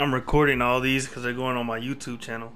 I'm recording all these because they're going on my YouTube channel.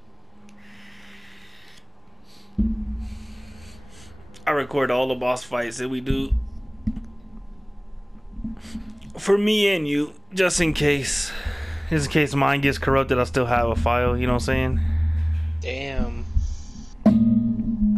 I record all the boss fights that we do for me and you, just in case. Just in case mine gets corrupted, I still have a file. You know what I'm saying? Damn.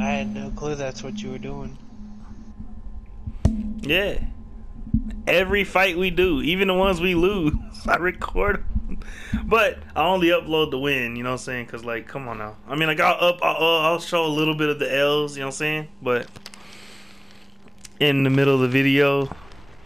I had no clue that's what you were doing. Yeah. Every fight we do, even the ones we lose, I record. But I only upload the win. You know what I'm saying? Cause like, come on now. I mean, like I'll up, I'll, I'll show a little bit of the L's. You know what I'm saying? But in the middle of the video,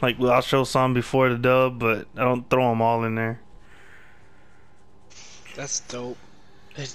like well, I'll show some before the dub, but I don't throw them all in there. That's dope.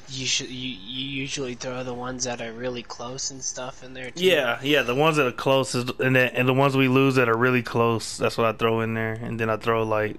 You should you, you usually throw the ones that are really close and stuff in there too. Yeah, yeah, the ones that are closest and and the ones we lose that are really close. That's what I throw in there, and then I throw like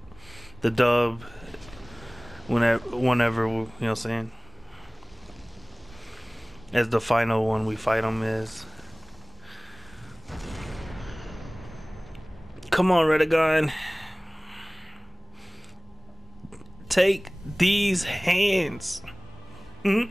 the dub whenever whenever you know what I'm saying. As the final one we fight them is. Come on, Radagon. Take these hands. Hmm?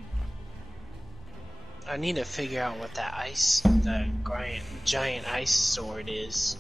I need to figure out what that ice, the giant, giant ice sword is.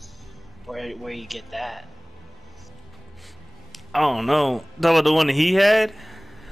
Where where you get that? I don't know. That was the one that he had.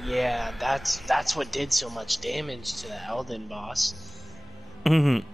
Yeah, that's that's what did so much damage to the Elden boss. Mm-hmm.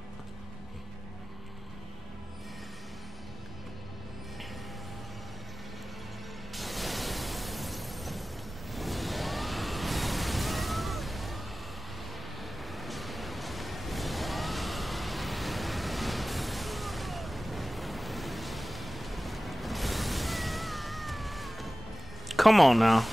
Come on now.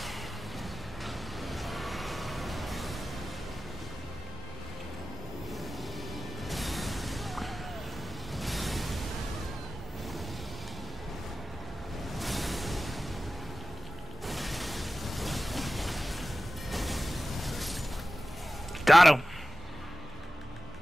Got him.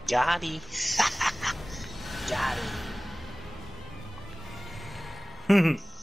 Got him. Got him.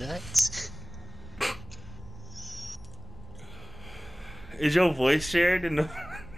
Nuts. Is your voice shared in the?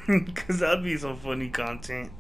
Cause that'd be some funny content.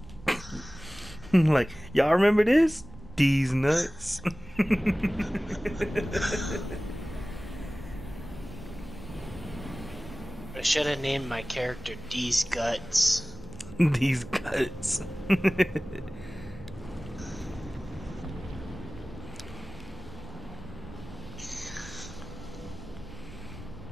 like y'all remember this? These nuts. I should have named my character These Guts. These guts.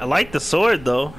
I like the sword though.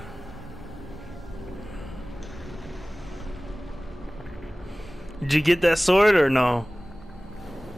Did you get that sword or no?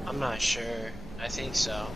I'm not sure. I think so.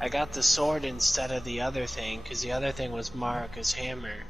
I got the sword instead of the other thing, because the other thing was Marika's hammer.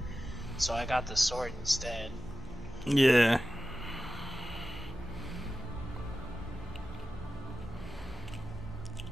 So I got the sword instead. Yeah.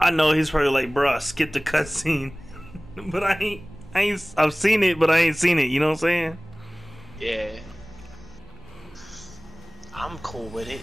I know he's probably like, bruh, skip the cutscene. but I ain't, I ain't, I've seen it, but I ain't seen it. You know what I'm saying? Yeah. I'm cool with it.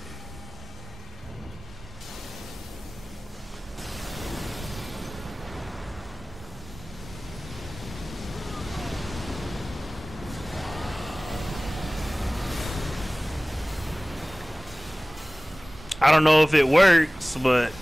I don't know if it works, but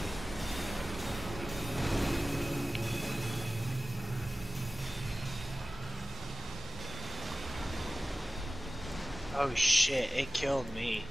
Oh shit, it killed me.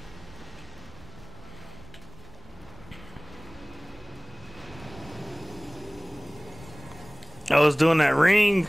I was doing that ring.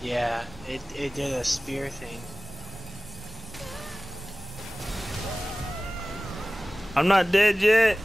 Yeah, it, it did a spear thing. I'm not dead yet.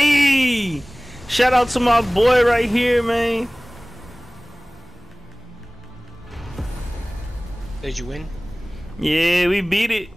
Hey! Shout out to my boy right here, man. Did you win? Yeah, we beat it.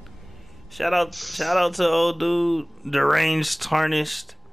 Shout out, shout out to old dude, deranged, tarnished.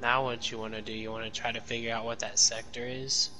Now what you want to do? You want to try to figure out what that sector is?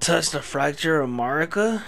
Touch the fracture of Marika.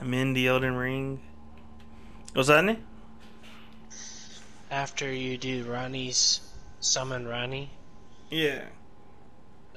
I'm in the Elden Ring. What's that name? After you do Ranni's summon Ronnie. Yeah.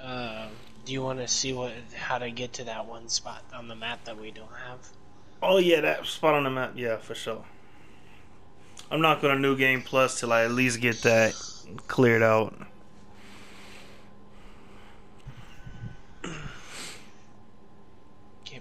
uh, do you want to see what how to get to that one spot on the map that we don't have? Oh yeah, that spot on the map. Yeah, for sure. I'm not gonna new game plus till I at least get that cleared out.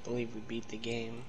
Believe we beat the game.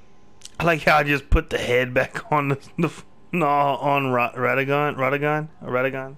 I like how I just put the head back on the, the no on Ra- Radagon, Radagon, Radagon.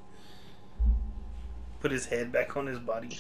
Put his head back on his body.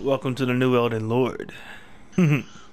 Welcome to the new Elden Lord.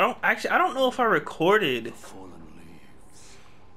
I don't actually. I don't know if I recorded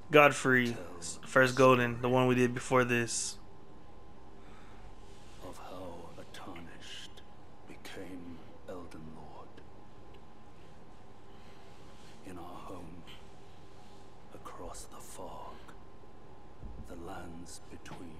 Godfrey first Golden, the one we did before this. of how a tarnished became Elden Lord. In our home, across the fog, the lands between.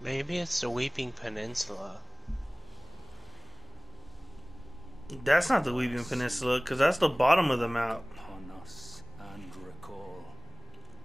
Maybe it's the Weeping Peninsula. That's not the Weeping Peninsula, because that's the bottom of the map. And recall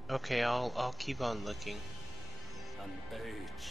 Okay, I'll I'll keep on looking. an age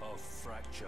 of fracture.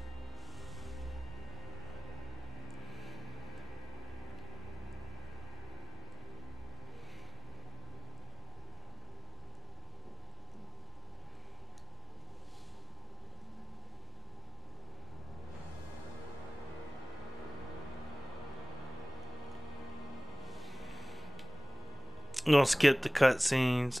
I'm gonna skip the cutscenes.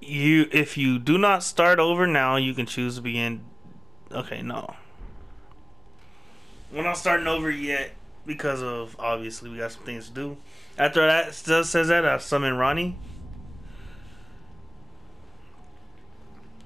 You, if you do not start over now, you can choose to begin. Okay, no. We're not starting over yet because of obviously we got some things to do. After that still says that I summon Ranni.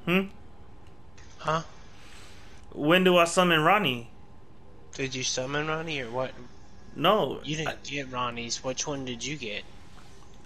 Hmm. Huh? When do I summon Ranni? Did you summon Ranni or what? No, You didn't get Ranni's. Which one did you get?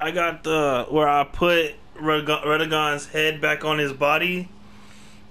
I got the where I put Radagon's head back on his body,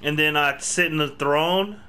and then I sit in the throne.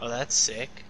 Oh, that's sick.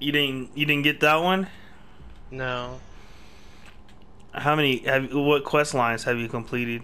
You didn't you didn't get that one? No. How many have what quest lines have you completed?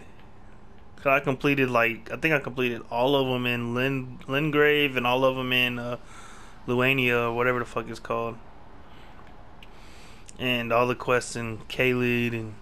'Cause I completed like I think I completed all of them in Lin Limgrave and all of them in uh, Liurnia or whatever the fuck it's called, and all the quests in Caelid and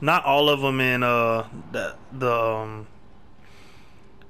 not all of them in uh the the um,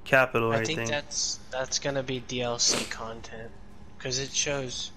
capital or I anything. think that's that's gonna be DLC content, cause it shows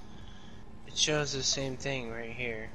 it shows the same thing right here.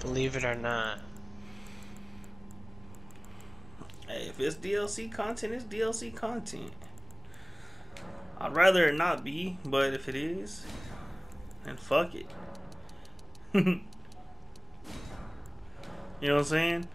Believe it or not. Hey, if it's DLC content, it's DLC content. I'd rather it not be, but if it is, then fuck it. you know what I'm saying?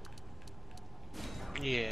Yeah.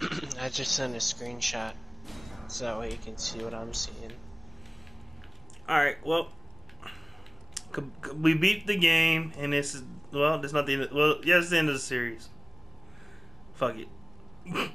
I just sent a screenshot so that way you can see what I'm seeing. Alright, well, we beat the game, and this is, well, that's not the end of, well, yeah, it's the end of the series. Fuck it.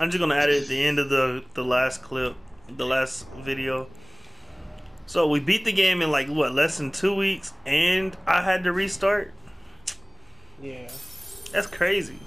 I'm just gonna add it at the end of the the last clip, the last video. So we beat the game in like what less than two weeks, and I had to restart. Yeah. That's crazy.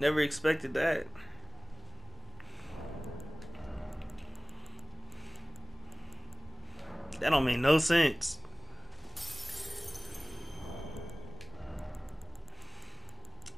Never expected that. That don't make no sense.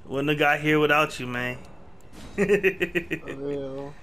Wouldn't have got here without you, man. For real.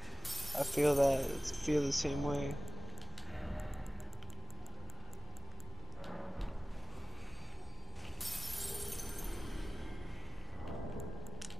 I feel that. I feel the same way.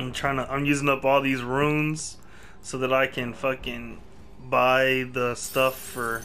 I'm trying to. I'm using up all these runes so that I can fucking buy the stuff for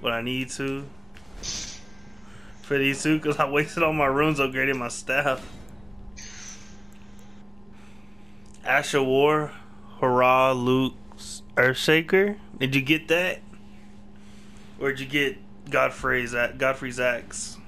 what I need to for these two because I wasted all my runes upgrading my staff. Ash of War, Hoarah Loux's Earthshaker. Did you get that? Or did you get Godfrey's Godfrey's axe?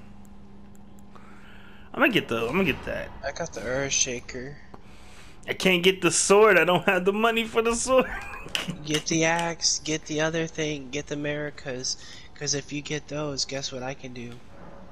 I'm gonna get the. I'm gonna get that. I got the Earth Shaker. I can't get the sword. I don't have the money for the sword. Get the axe. Get the other thing. Get the Americas. Because if you get those, guess what I can do?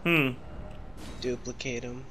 hmm. Duplicate them.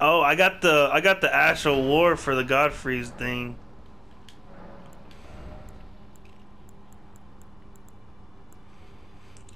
Oh, I got the I got the Ash of War for the Godfrey's thing.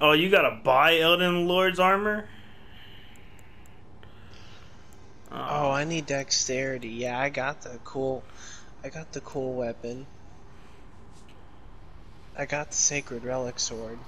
Oh, you gotta buy Elden Lord's armor? Oh, um, I need dexterity. Yeah, I got the cool. I got the cool weapon. I got the sacred relic sword.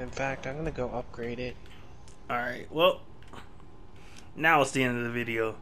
In fact, I'm gonna go upgrade it. Alright, well, now it's the end of the video.